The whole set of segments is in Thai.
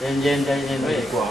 เย็นเย็นใจเย็นด้วยกว่า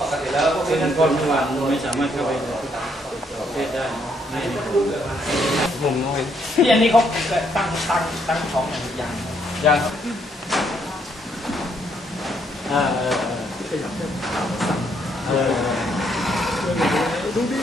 ปกติแล้วพวกซึ่นี้งท่านก้อนเมื่อวานไม่สามารถเข้าไปในประเทศได้ไม่มุมน้อยที่อันนี้เขาตั้งตั้งตั้งท้องอย่างอย่างยากอ่าเออเออเออดูดิ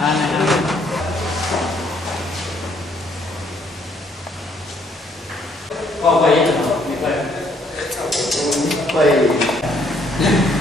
อ่าไหนอะก็ไปไม่ไป ไป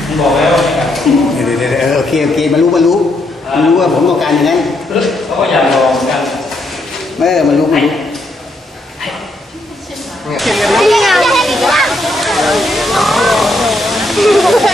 มันบอกแล้วเดี๋ยวเดี๋ยวเกียวเออโอเคโอเคมารู้มารู้มารู้ว่าผมต้องการอย่างนั้นเขาก็อยากลองกันเม่มันรู้มันรู้ไป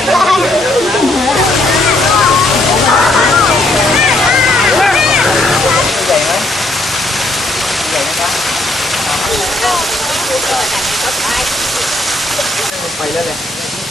แล้วเลย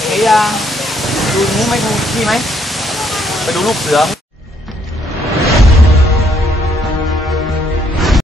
เฮียดูงูไหมดูพี่ไหมไปดูลูกเสือ